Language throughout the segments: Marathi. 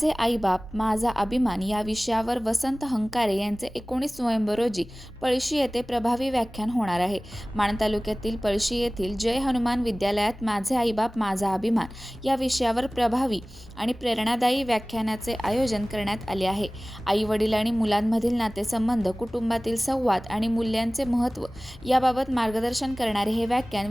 माझे आईबाप माझा अभिमान या विषयावर वसंत हंकारे यांचे एकोणीस नोव्हेंबर रोजी पळशी येथे प्रभावी व्याख्यान होणार आहे. माण तालुक्यातील पळशी येथील जय हनुमान विद्यालयात माझे आईबाप माझा अभिमान या विषयावर प्रभावी आणि प्रेरणादायी व्याख्यानाचे आयोजन करण्यात आले आहे. आई वडील आणि मुलांमधील नातेसंबंध कुटुंबातील संवाद आणि मूल्यांचे महत्त्व याबाबत मार्गदर्शन करणारे हे व्याख्यान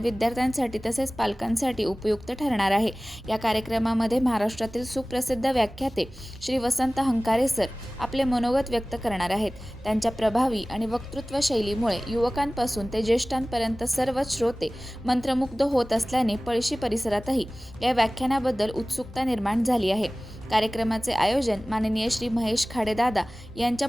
विद्यार्थ्यांसाठी तसेच पालकांसाठी उपयुक्त ठरणार आहे. या कार्यक्रमामध्ये महाराष्ट्रातील सुप्रसिद्ध व्याख्याते श्री वसंत हंकारे सर आपले मनोगत व्यक्त करणार आहेत. त्यांच्या प्रभावी आणि वक्तृत्व शैलीमुळे युवकांपासून ते ज्येष्ठांपर्यंत सर्वच श्रोते मंत्रमुग्ध होत असल्याने पळशी परिसरातही या व्याख्यानाबद्दल उत्सुकता निर्माण झाली आहे. कार्यक्रमाचे आयोजन माननीय श्री महेश खाडेदादा यांच्या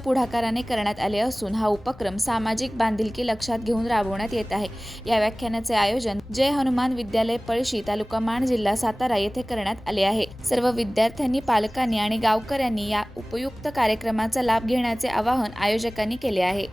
पुढाकाराने करण्यात आले असून हा उपक्रम सामाजिक बांधिलकी लक्षात घेऊन राबवण्यात येत आहे. या व्याख्यानाचे आयोजन जय हनुमान विद्यालय पळशी तालुका माण जिल्हा सातारा येथे करण्यात आले आहे. सर्व विद्यार्थ्यांनी पालकांनी आणि गावकऱ्यांनी या उपयुक्त कार्यक्रमाचा लाभ घेण्याचे आवाहन आयोजकांनी केले आहे.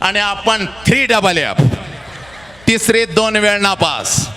आणि आपण थ्री डबल एफ तिसरे दोन वेळ नापास.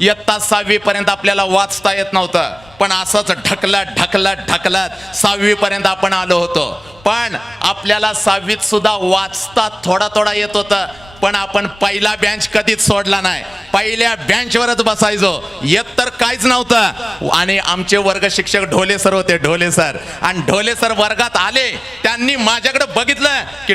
इयत्ता सहावी पर्यंत आपल्याला वाचता येत नव्हतं. पण असंच ढकलत ढकलत ढकलत सहावी पर्यंत आपण आलो होतो. पण आपल्याला सहावीत सुद्धा वाचता थोडा थोडा येत होतं. पण आपण पहिला बेंच कधीच सोडला नाही. पहिल्या बेंचवरच बसायचो. येत तर काहीच नव्हतं. आणि आमचे वर्ग शिक्षक ढोले सर होते ढोले सर. आणि ढोले सर वर्गात आले. त्यांनी माझ्याकडे बघितलं की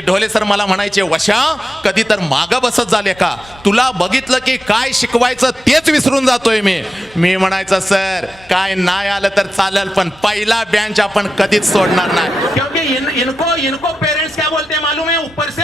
ढोले सर मला म्हणायचे वशा कधी तर मागं बसत झाले का? तुला बघितलं की काय शिकवायचं तेच विसरून जातोय मी. मी म्हणायचं सर काय नाही आलं तर चालेल पण पहिला बेंच आपण कधीच सोडणार नाही. इन, इनको इनको पेरेंट्स क्या बोलते मालूम आहे ऊपर से?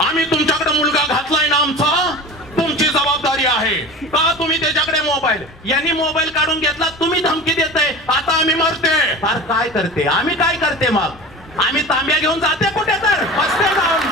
आम्ही तुमच्याकडे मुलगा घातलाय ना आमचा तुमची जबाबदारी आहे का तुम्ही त्याच्याकडे मोबाईल. यांनी मोबाईल काढून घेतला तुम्ही धमकी देताय. आता आम्ही मरते अरे काय करते? आम्ही काय करते मग? आम्ही तांब्या घेऊन जाते कुठे तर? बसते जाऊन.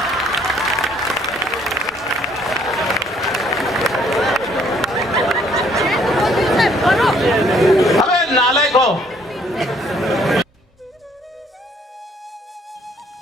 नालायक हो.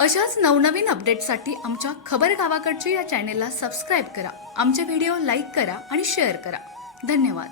अशाच नवनवीन अपडेट्ससाठी आमच्या खबर गावाकडची या चॅनेलला सबस्क्राईब करा. आमचे व्हिडिओ लाईक करा आणि शेअर करा. धन्यवाद.